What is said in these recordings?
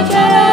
Thank you.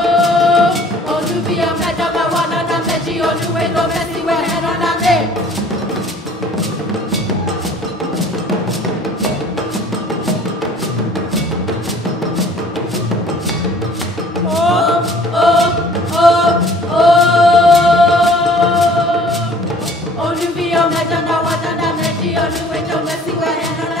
i don't chomba what I'm going to do.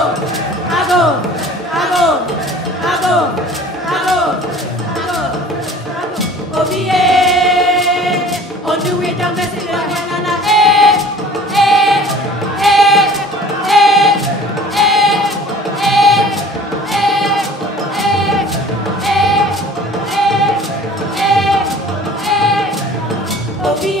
Oh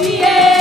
yeah.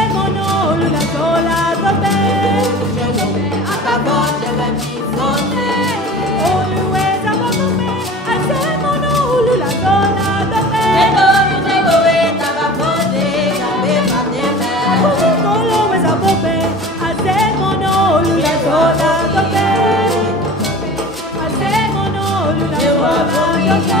Yeah.